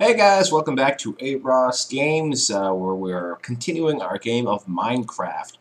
Hey guys, welcome back to Aross Games, uh, where we're continuing our game of Minecraft.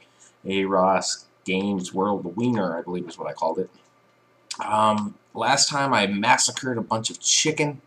Aross Games World Wiener, I believe is what I called it. Um, last time I massacred a bunch of chicken,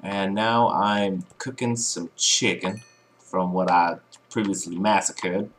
and now I'm cooking some chicken from what I previously massacred.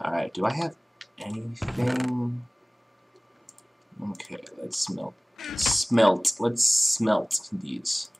Alright, do I have anything? Okay, let's smelt. Smelt. Let's smelt these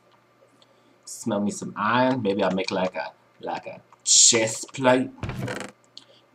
smell me some iron. Maybe I'll make like a like a chest plate.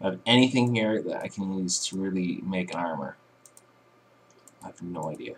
Of anything here that I can use to really make armor. I have no idea.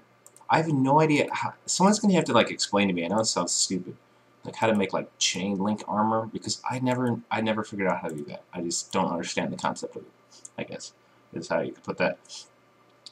I have no idea how someone's gonna have to like explain to me. I know it sounds stupid. Like how to make like chain link armor because I never I never figured out how to do that. I just don't understand the concept of it. I guess is how you could put that.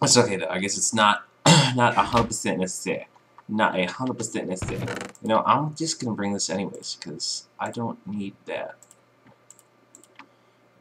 It's okay though. I guess it's not not a hundred percent necessary not a hundred percent necessary. You know, I'm just gonna bring this anyways because I don't need that.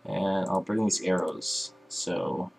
And I'll bring these arrows. So,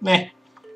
meh,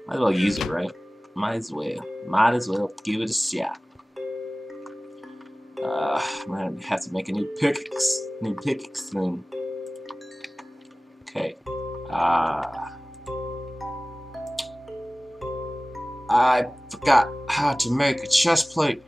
might as well use it, right? Might as well. Might as well give it a shot. Uh, I'm gonna have to make a new pickaxe. New pickaxe thing. Okay. Uh, I forgot how to make a chest plate.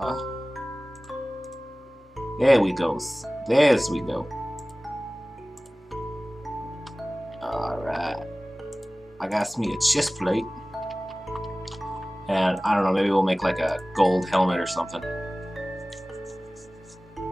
Uh, there we go. There's we go. Alright. I got me a chest plate. And I don't know, maybe we'll make like a gold helmet or something.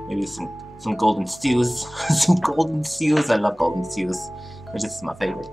Maybe some some golden steels. some golden steels. I love golden steels. They're just my favorite.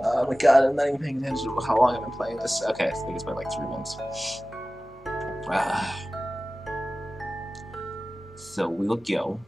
Oh my god, I'm not even paying attention to how long I've been playing this. Okay, I think it's been like three months. Ah. So we'll go.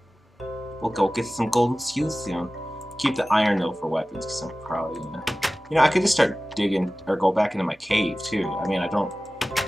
We'll go get some golden steels soon. Keep the iron though for weapons, because I'm probably gonna... You know, I could just start digging, or go back into my cave too. I mean, I don't...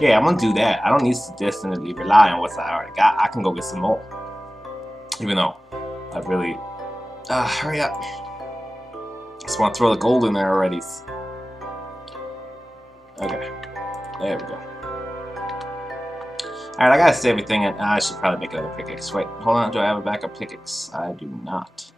Yeah, I'm gonna do that. I don't need to destinally rely on what I already got. I can go get some more. Even though I really... Uh, hurry up. Just want to throw the gold in there already. Okay. There we go. Alright, I gotta save everything, and I should probably make another pickaxe. Wait, hold on, do I have a backup pickaxe? I do not.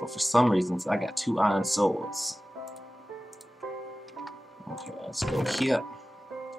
But for some reasons, I got two iron swords. Okay, let's go here.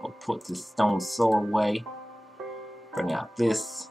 We'll put this stone sword away. Bring out this.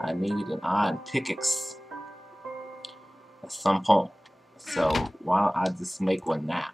I need an iron pickaxe at some point. So why don't I just make one now?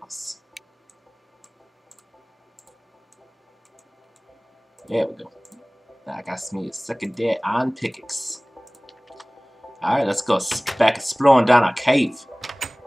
There we go. I got me a secondary iron pickaxe. Alright, let's go back exploring down a cave.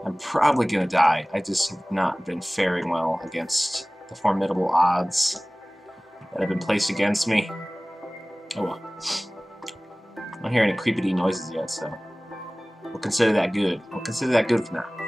I'm probably gonna die. I just have not been faring well against the formidable odds that have been placed against me. Oh well. I don't hear any creepity noises yet, so we'll consider that good. We'll consider that good for now.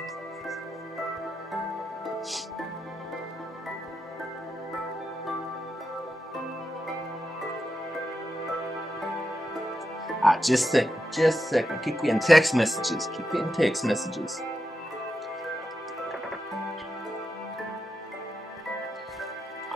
Ah, just a second, just a second. Keep getting text messages. Keep getting text messages.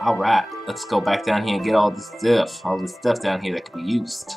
Alright, let's go back down here and get all this stuff. All this stuff down here that could be used.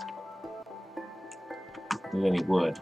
Need any wood.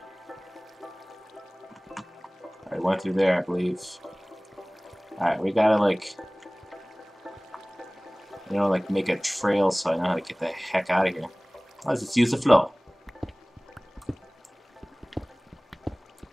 I went through there, I believe. Alright, we gotta, like... You know, like, make a trail so I know how to get the heck out of here. Let's just use the flow.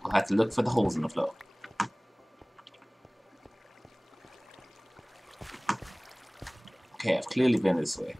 We'll have to look for the holes in the floor. Okay, I've clearly been this way.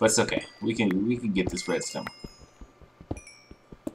But it's okay. We can we can get this redstone.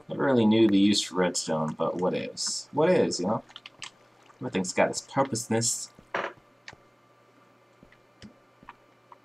Never really knew the use for redstone, but what is? What is, you know? Everything's got its purposeness.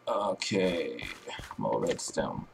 Okay, more redstone.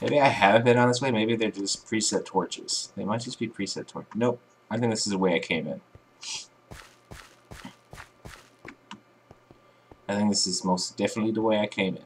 Maybe I haven't been on this way. Maybe they're just preset torches. They might just be preset torches. Nope. I think this is the way I came in. I think this is most definitely the way I came in.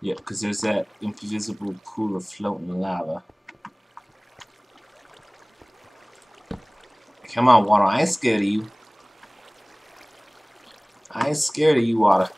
Yeah, because there's that invisible pool of floating lava. Come on, water. I ain't scared of you. I ain't scared of you, water.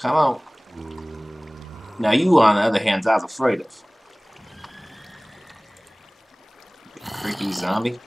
Come on. Now you, on the other hand, I was afraid of. Freaky zombie.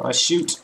Do I shoot?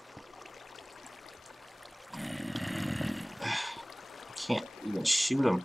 I Can't even shoot him.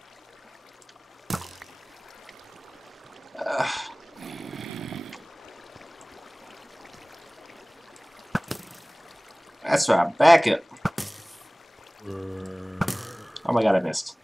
That's right, back it. Oh my god, I missed.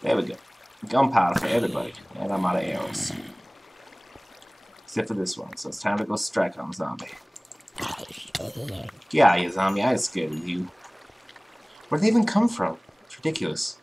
There we go. Gunpowder for everybody. And I'm out of arrows. Except for this one, so it's time to go strike on zombie. Yeah, you zombie, I scared of you. Where'd they even come from? It's ridiculous.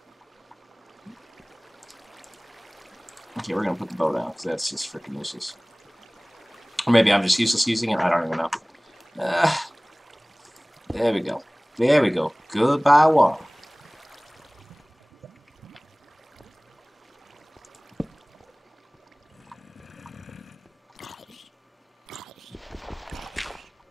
Okay, we're gonna put the bow down, because that's just freaking useless. Or maybe I'm just useless using it, I don't even know. Uh, there we go. There we go. Goodbye, wall.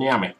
Yummy.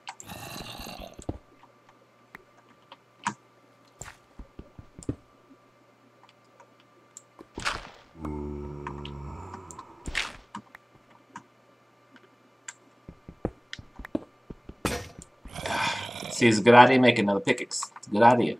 See, it's a good idea make another pickaxe. It's a good idea.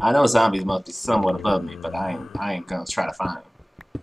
I know zombies must be somewhat above me, but I ain't, mm. I ain't gonna try to find them.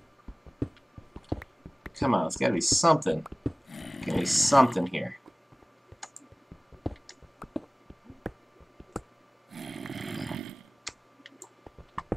Come on, it's gotta be something. Give me something here.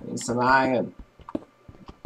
Need some iron.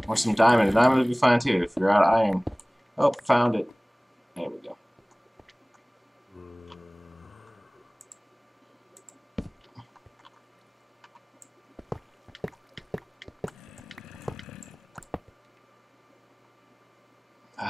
Or some diamond. A diamond would be fine too if you're out of iron. Oh, found it. There we go.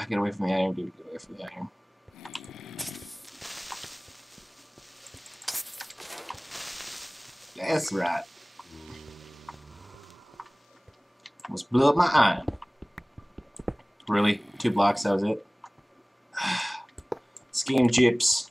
Ah, get away from the iron, dude. Get away from the iron. That's right. Almost blew up my iron. Really? Two blocks, that was it? Scheme gyps.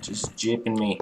Just jipping me.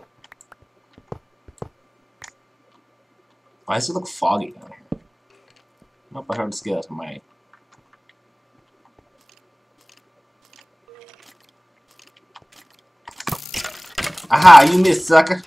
Why does it look foggy down here? Nope, I heard the scales Aha, you missed, sucker.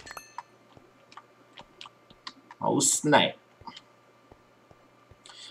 Oh, snap.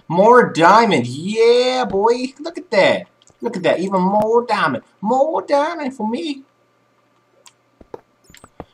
More diamond. Yeah, boy. Look at that. Look at that. Even more diamond. More diamond for me.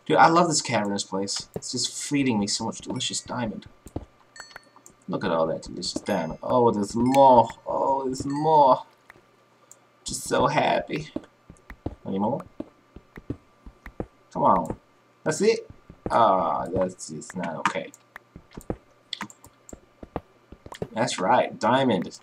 Dude, I love this cavernous place. It's just feeding me so much delicious diamond. Look at all that delicious diamond. Oh, there's more. Oh, there's more. Just so happy. Any more? Come on. That's it? Ah, that's just not okay. That's right, diamond.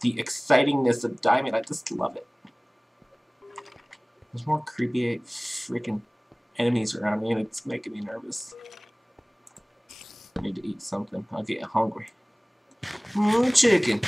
The excitingness of diamond, I just love it. There's more creepy freaking enemies around me and it's making me nervous. I need to eat something. I'll get hungry. Chicken.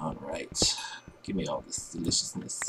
Alright. Give me all this deliciousness.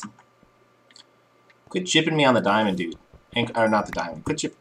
Quit chipping me on the diamond, dude. And, or not the diamond. Quit, chip,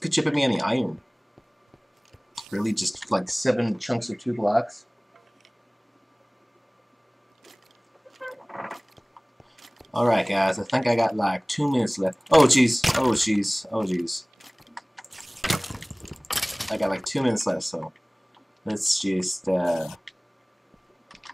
quit chipping me on the iron. Really? Just like seven chunks of two blocks? Alright, guys. I think I got like two minutes left. Oh, jeez. Oh, jeez. Oh, jeez. I got like two minutes left, so let's just, uh,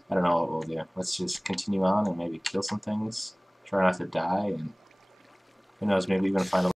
I don't know what we'll do. Let's just continue on and maybe kill some things. Try not to die, and who knows, maybe even find a